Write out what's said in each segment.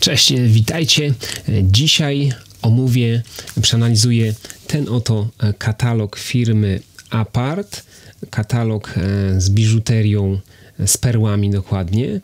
Cześć, witajcie. Dzisiaj omówię, przeanalizuję ten oto katalog firmy Apart, katalog e, z biżuterią, z perłami dokładnie.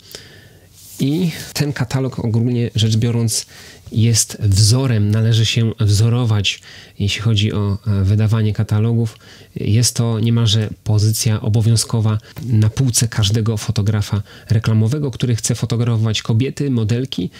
I ten katalog ogólnie rzecz biorąc jest wzorem, należy się wzorować, jeśli chodzi o e, wydawanie katalogów. Jest to niemalże pozycja obowiązkowa na półce każdego fotografa reklamowego, który chce fotografować kobiety, modelki,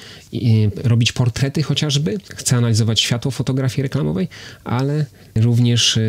robić portrety chociażby, chce analizować światło fotografii reklamowej, ale również e,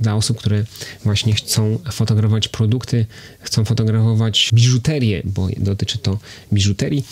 dla osób, które właśnie chcą fotografować produkty, chcą fotografować biżuterię, bo dotyczy to biżuterii.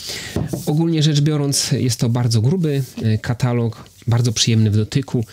Ogólnie rzecz biorąc, jest to bardzo gruby E, katalog, bardzo przyjemny w dotyku,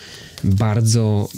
bardzo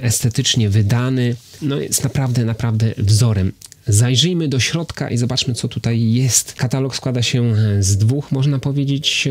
estetycznie wydany. No jest naprawdę, naprawdę wzorem. Zajrzyjmy do środka i zobaczmy, co tutaj jest. Katalog składa się z dwóch, można powiedzieć, e,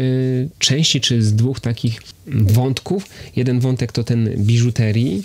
części, czy z dwóch takich wątków. Jeden wątek to ten biżuterii,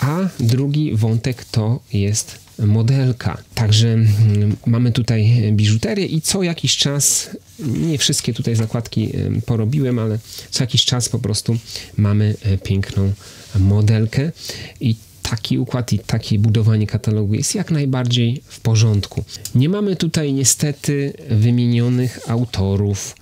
a drugi wątek to jest modelka. Także mm, mamy tutaj biżuterię i co jakiś czas, nie wszystkie tutaj zakładki porobiłem, ale co jakiś czas po prostu mamy e, piękną modelkę i taki układ i takie budowanie katalogu jest jak najbardziej w porządku. Nie mamy tutaj niestety wymienionych autorów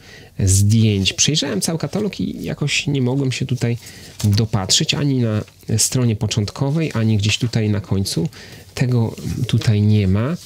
zdjęć. Przejrzałem cały katalog i jakoś nie mogłem się tutaj dopatrzyć ani na stronie początkowej, ani gdzieś tutaj na końcu. Tego tutaj nie ma.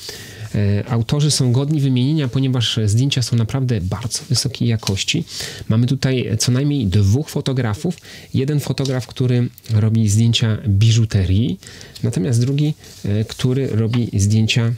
E, autorzy są godni wymienienia, ponieważ zdjęcia są naprawdę bardzo wysokiej jakości. Mamy tutaj co najmniej dwóch fotografów. Jeden fotograf, który robi zdjęcia biżuterii, natomiast drugi, e, który robi zdjęcia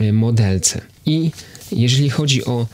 e, modelce. I jeżeli chodzi o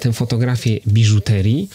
tę fotografię biżuterii,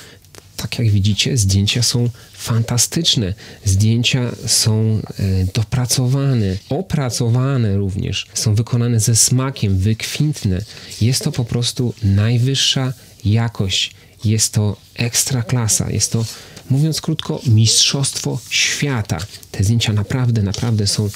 tak jak widzicie, zdjęcia są fantastyczne. Zdjęcia są e, dopracowane, opracowane również, są wykonane ze smakiem, wykwintne. Jest to po prostu najwyższa jakość. Jest to ekstra klasa, jest to, mówiąc krótko, mistrzostwo świata. Te zdjęcia naprawdę, naprawdę są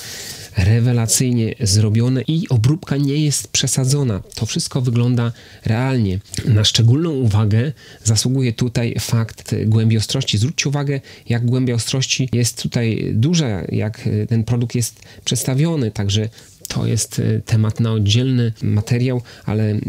rewelacyjnie zrobione i obróbka nie jest przesadzona. To wszystko wygląda realnie. Na szczególną uwagę zasługuje tutaj fakt głębi ostrości. Zwróćcie uwagę, jak głębia ostrości jest tutaj duża, jak ten produkt jest przedstawiony, także to jest e, temat na oddzielny materiał, ale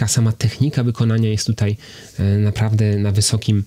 e, sama technika wykonania jest tutaj e, naprawdę na wysokim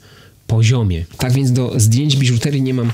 poziomie. Tak więc do zdjęć biżuterii nie mam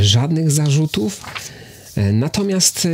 żadnych zarzutów. E, natomiast e,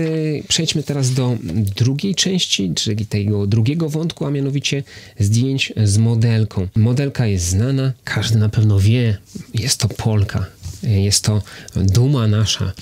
przejdźmy teraz do drugiej części, czyli tego drugiego wątku, a mianowicie zdjęć z modelką. Modelka jest znana, każdy na pewno wie, jest to Polka, jest to duma nasza.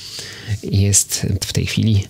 Jest w tej chwili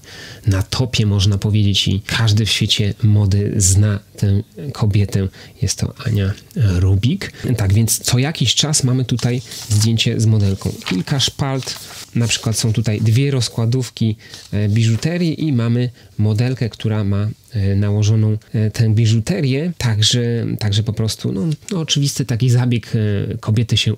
na topie, można powiedzieć, i każdy w świecie mody zna tę kobietę. Jest to Ania Rubik. Tak więc co jakiś czas mamy tutaj zdjęcie z modelką. Kilka szpalt, na przykład są tutaj dwie rozkładówki e, biżuterii i mamy modelkę, która ma nałożoną e, tę biżuterię, także, także po prostu no, no oczywisty taki zabieg, kobiety się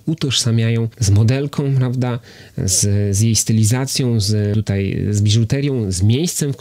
utożsamiają z modelką, prawda, z, z jej stylizacją, z tutaj z biżuterią, z miejscem, w,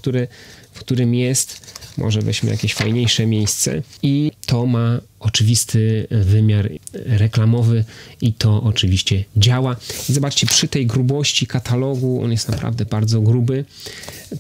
w którym jest. Może weźmy jakieś fajniejsze miejsce i to ma oczywisty wymiar reklamowy i to oczywiście działa. I zobaczcie, przy tej grubości katalogu, on jest naprawdę bardzo gruby,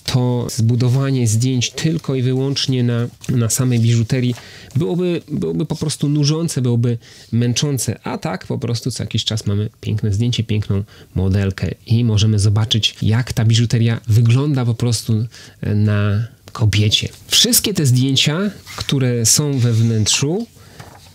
to zbudowanie zdjęć tylko i wyłącznie na, na samej biżuterii byłoby, byłoby po prostu nużące, byłoby męczące, a tak po prostu co jakiś czas mamy piękne zdjęcie, piękną modelkę i możemy zobaczyć, jak ta biżuteria wygląda po prostu na kobiecie. Wszystkie te zdjęcia, które są we wnętrzu,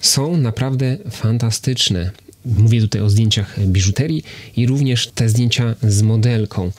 są naprawdę fantastyczne. Mówię tutaj o zdjęciach biżuterii i również te zdjęcia z modelką.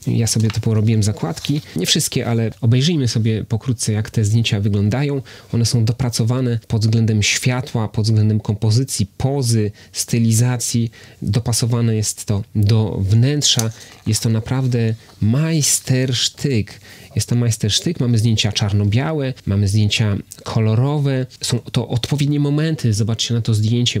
Ja sobie to porobiłem zakładki. Nie wszystkie, ale obejrzyjmy sobie pokrótce, jak te zdjęcia wyglądają. One są dopracowane pod względem światła, pod względem kompozycji, pozy, stylizacji. Dopasowane jest to do wnętrza. Jest to naprawdę majstersztyk. Jest to majstersztyk. Mamy zdjęcia czarno-białe, mamy zdjęcia kolorowe. Są to odpowiednie momenty. Zobaczcie na to zdjęcie,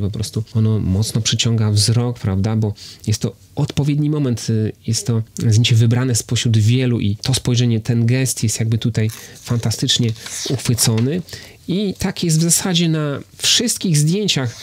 po prostu ono mocno przyciąga wzrok, prawda? Bo jest to odpowiedni moment. Jest to zdjęcie wybrane spośród wielu i to spojrzenie, ten gest jest jakby tutaj fantastycznie uchwycony I tak jest w zasadzie na wszystkich zdjęciach.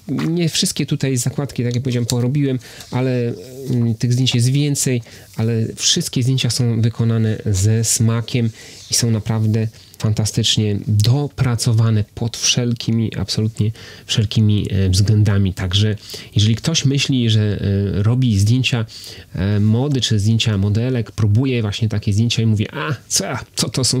Nie wszystkie tutaj zakładki, tak jak powiedziałem, porobiłem, ale mm, tych zdjęć jest więcej, ale wszystkie zdjęcia są wykonane ze smakiem i są naprawdę fantastycznie dopracowane pod wszelkimi, absolutnie wszelkimi e, względami. Także jeżeli ktoś myśli, że e, robi zdjęcia e, mody czy zdjęcia modelek, próbuje właśnie takie zdjęcia i mówi, a co, co to są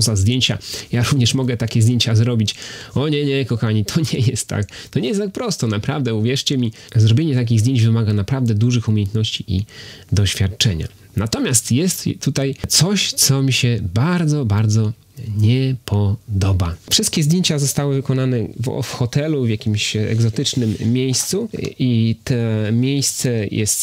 za zdjęcia? Ja również mogę takie zdjęcia zrobić. O nie, nie, kochani, to nie jest tak. To nie jest tak prosto, naprawdę, uwierzcie mi. Zrobienie takich zdjęć wymaga naprawdę dużych umiejętności i doświadczenia. Natomiast jest tutaj coś, co mi się bardzo, bardzo nie podoba. Wszystkie zdjęcia zostały wykonane w, w, hotelu, w jakimś egzotycznym miejscu i to miejsce jest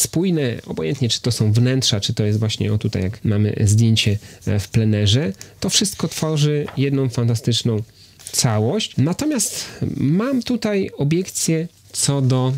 spójne, obojętnie czy to są wnętrza, czy to jest właśnie o tutaj jak mamy zdjęcie w plenerze, to wszystko tworzy jedną fantastyczną całość. Natomiast mam tutaj obiekcję co do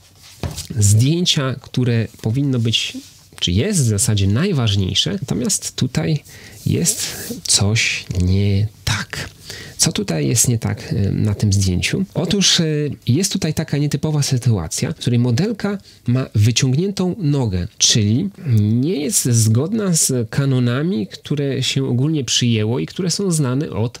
zdjęcia, które powinno być czy jest w zasadzie najważniejsze, natomiast tutaj jest coś nie tak. Co tutaj jest nie tak e, na tym zdjęciu? Otóż e, jest tutaj taka nietypowa sytuacja, w której modelka ma wyciągniętą nogę, czyli nie jest zgodna z kanonami, które się ogólnie przyjęło i które są znane od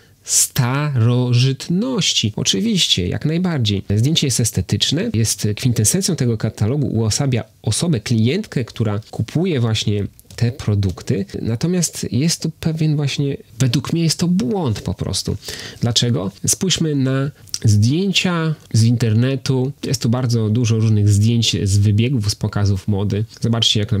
starożytności. Oczywiście, jak najbardziej. Zdjęcie jest estetyczne, jest kwintesencją tego katalogu, uosabia osobę, klientkę, która kupuje właśnie te produkty. Natomiast jest tu pewien właśnie, według mnie jest to błąd po prostu. Dlaczego? Spójrzmy na zdjęcia z internetu. Jest tu bardzo dużo różnych zdjęć z wybiegów, z pokazów mody. Zobaczcie, jak na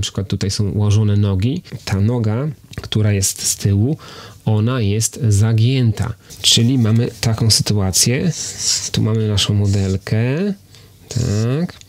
przykład tutaj są ułożone nogi. Ta noga, która jest z tyłu, ona jest zagięta. Czyli mamy taką sytuację. Tu mamy naszą modelkę. Tak.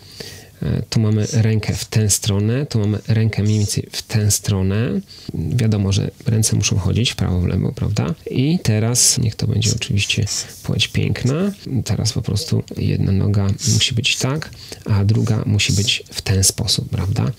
E, tu mamy rękę w tę stronę, tu mamy rękę mniej więcej w tę stronę. Wiadomo, że ręce muszą chodzić w prawo, w lewo, prawda? I teraz, niech to będzie oczywiście płeć piękna. Teraz po prostu jedna noga musi być tak, a druga musi być w ten sposób, prawda?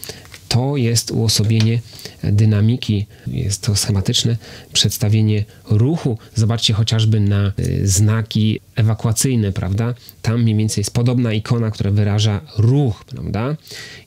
To jest uosobienie dynamiki, jest to schematyczne przedstawienie ruchu. Zobaczcie chociażby na y, znaki ewakuacyjne, prawda? Tam mniej więcej jest podobna ikona, która wyraża ruch, prawda?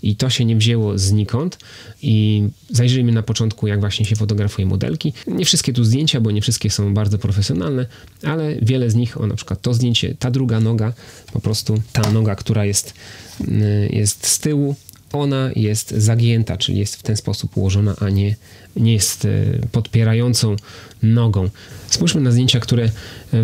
I to się nie wzięło znikąd. I zajrzyjmy na początku, jak właśnie się fotografuje modelki. Nie wszystkie tu zdjęcia, bo nie wszystkie są bardzo profesjonalne, ale wiele z nich, o na przykład to zdjęcie, ta druga noga, po prostu ta noga, która jest, y, jest z tyłu, ona jest zagięta, czyli jest w ten sposób ułożona, a nie, nie jest e, podpierającą nogą. Spójrzmy na zdjęcia, które e,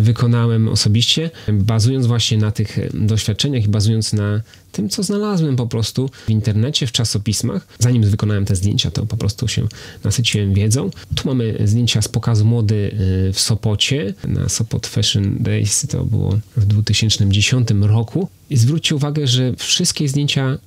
wykonałem osobiście, bazując właśnie na tych e, doświadczeniach i bazując na tym, co znalazłem po prostu w internecie, w czasopismach. Zanim wykonałem te zdjęcia, to po prostu się nasyciłem wiedzą. Tu mamy zdjęcia z pokazu mody w Sopocie, na Sopot Fashion Days, to było w 2010 roku. I zwróćcie uwagę, że wszystkie zdjęcia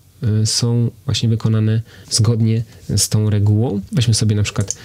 są właśnie wykonane zgodnie z tą regułą. Weźmy sobie na przykład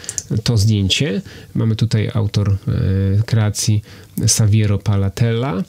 to zdjęcie. Mamy tutaj autor y, kreacji Saviero Palatella.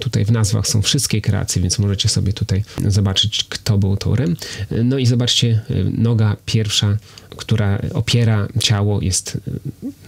Tutaj w nazwach są wszystkie kreacje, więc możecie sobie tutaj zobaczyć, kto był autorem. No i zobaczcie, y, noga pierwsza, która opiera ciało, jest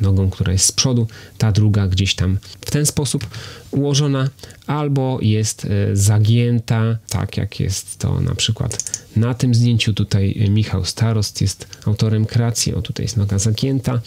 nogą, która jest z przodu, ta druga gdzieś tam w ten sposób ułożona, albo jest zagięta, tak jak jest to na przykład na tym zdjęciu tutaj e, Michał Starost jest autorem kreacji, o tutaj jest noga zagięta,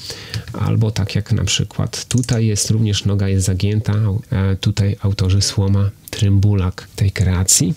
albo tak jak na przykład tutaj jest również noga jest zagięta, tutaj autorzy Słoma Trymbulak tej kreacji.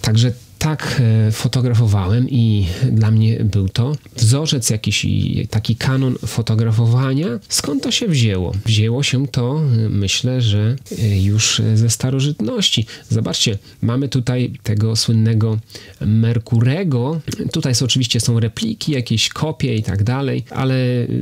Także tak e, fotografowałem i dla mnie był to wzorzec jakiś taki kanon fotografowania. Skąd to się wzięło? Wzięło się to, e, myślę, że e, już ze starożytności. Zobaczcie, mamy tutaj tego słynnego Merkurego. Tutaj są, oczywiście są repliki, jakieś kopie i tak dalej, ale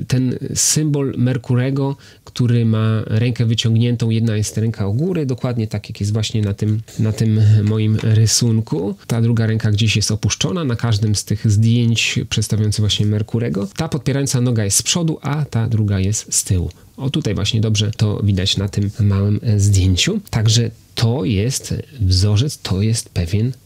ten symbol Merkurego, który ma rękę wyciągniętą, jedna jest ręka u góry, dokładnie tak jak jest właśnie na tym, na tym moim rysunku. Ta druga ręka gdzieś jest opuszczona na każdym z tych zdjęć przedstawiających właśnie Merkurego. Ta podpierająca noga jest z przodu, a ta druga jest z tyłu. O tutaj właśnie dobrze to widać na tym małym zdjęciu. Także to jest wzorzec, to jest pewien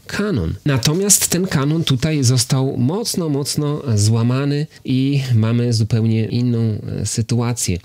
kanon. Natomiast ten kanon tutaj został mocno, mocno złamany i mamy zupełnie inną sytuację.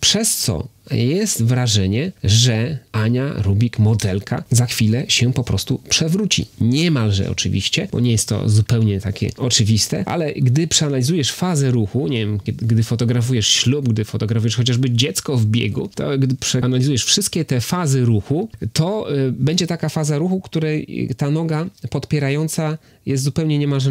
Przez co jest wrażenie, że Ania Rubik, modelka, za chwilę się po prostu przewróci. Niemalże oczywiście, bo nie jest to zupełnie takie oczywiste, ale gdy przeanalizujesz fazę ruchu, nie wiem, gdy fotografujesz ślub, gdy fotografujesz chociażby dziecko w biegu, to gdy przeanalizujesz wszystkie te fazy ruchu, to y, będzie taka faza ruchu, której ta noga podpierająca jest zupełnie niemalże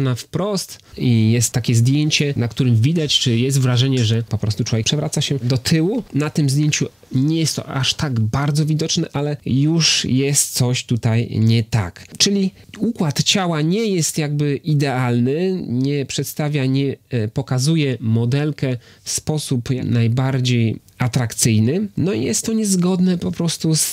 na wprost i jest takie zdjęcie, na którym widać, czy jest wrażenie, że po prostu człowiek przewraca się do tyłu. Na tym zdjęciu nie jest to aż tak bardzo widoczne, ale już jest coś tutaj nie tak. Czyli układ ciała nie jest jakby idealny, nie przedstawia, nie e, pokazuje modelkę w sposób najbardziej atrakcyjny, no i jest to niezgodne po prostu z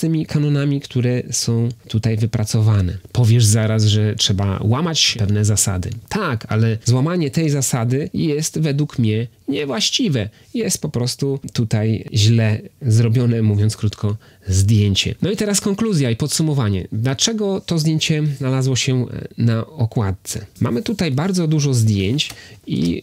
tymi kanonami, które są tutaj wypracowane. Powiesz zaraz, że trzeba łamać pewne zasady. Tak, ale złamanie tej zasady jest według mnie niewłaściwe. Jest po prostu tutaj źle zrobione, mówiąc krótko, zdjęcie. No i teraz konkluzja i podsumowanie. Dlaczego to zdjęcie znalazło się na okładce? Mamy tutaj bardzo dużo zdjęć i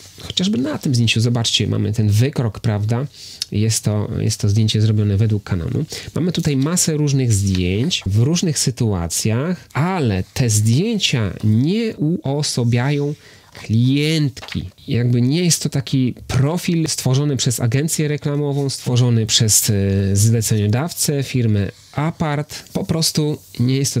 chociażby na tym zdjęciu, zobaczcie, mamy ten wykrok, prawda? Jest to, jest to zdjęcie zrobione według kanonu. Mamy tutaj masę różnych zdjęć w różnych sytuacjach, ale te zdjęcia nie uosobiają klientki. Jakby nie jest to taki profil stworzony przez agencję reklamową, stworzony przez e, zleceniodawcę, firmę Apart. Po prostu nie jest to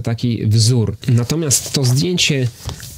taki wzór. Natomiast to zdjęcie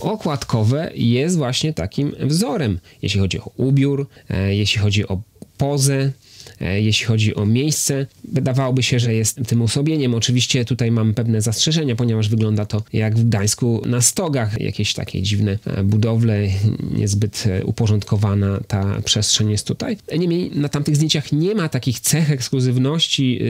okładkowe jest właśnie takim wzorem, jeśli chodzi o ubiór, e, jeśli chodzi o pozę, jeśli chodzi o miejsce. Wydawałoby się, że jest tym osobieniem. Oczywiście tutaj mam pewne zastrzeżenia, ponieważ wygląda to jak w Gdańsku na stogach, jakieś takie dziwne e, budowle, niezbyt e, uporządkowana ta przestrzeń jest tutaj. Niemniej na tamtych zdjęciach nie ma takich cech ekskluzywności,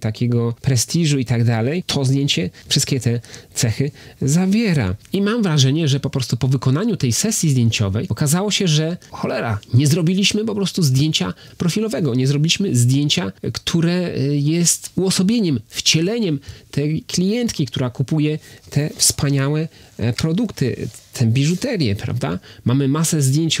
takiego prestiżu i tak dalej. To zdjęcie wszystkie te cechy zawiera. I mam wrażenie, że po prostu po wykonaniu tej sesji zdjęciowej okazało się, że cholera, nie zrobiliśmy po prostu zdjęcia profilowego, nie zrobiliśmy zdjęcia które y, jest uosobieniem, wcieleniem tej klientki, która kupuje te wspaniałe e, produkty, tę biżuterię, prawda? Mamy masę zdjęć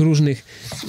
różnych,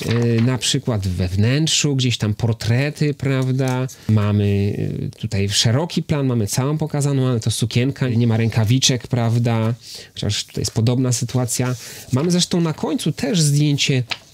e, na przykład we wnętrzu, gdzieś tam portrety, prawda? Mamy e, tutaj szeroki plan, mamy całą pokazaną, ale to sukienka, nie ma rękawiczek, prawda? Chociaż tutaj jest podobna sytuacja. Mamy zresztą na końcu też zdjęcie E,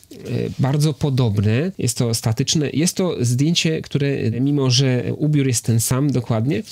bardzo podobne. Jest to statyczne. Jest to zdjęcie, które mimo, że ubiór jest ten sam dokładnie,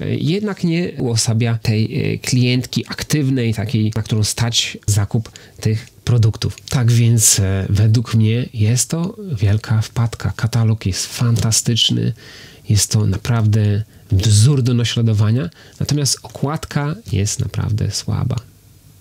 e, jednak nie uosabia tej e, klientki aktywnej, takiej, na którą stać zakup tych produktów. Tak więc według mnie jest to wielka wpadka. Katalog jest fantastyczny. Jest to naprawdę wzór do naśladowania, natomiast okładka jest naprawdę słaba.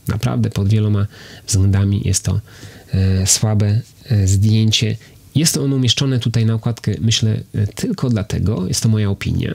Naprawdę pod wieloma względami jest to E, słabe e, zdjęcie. Jest ono umieszczone tutaj na okładkę, myślę, e, tylko dlatego, jest to moja opinia,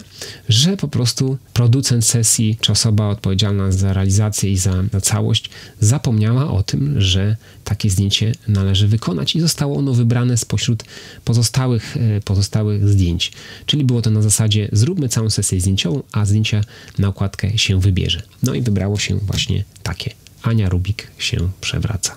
że po prostu producent sesji, czy osoba odpowiedzialna za realizację i za, za całość, zapomniała o tym, że takie zdjęcie należy wykonać i zostało ono wybrane spośród pozostałych, pozostałych zdjęć. Czyli było to na zasadzie zróbmy całą sesję zdjęciową, a zdjęcia na okładkę się wybierze. No i wybrało się właśnie takie. Ania Rubik się przewraca.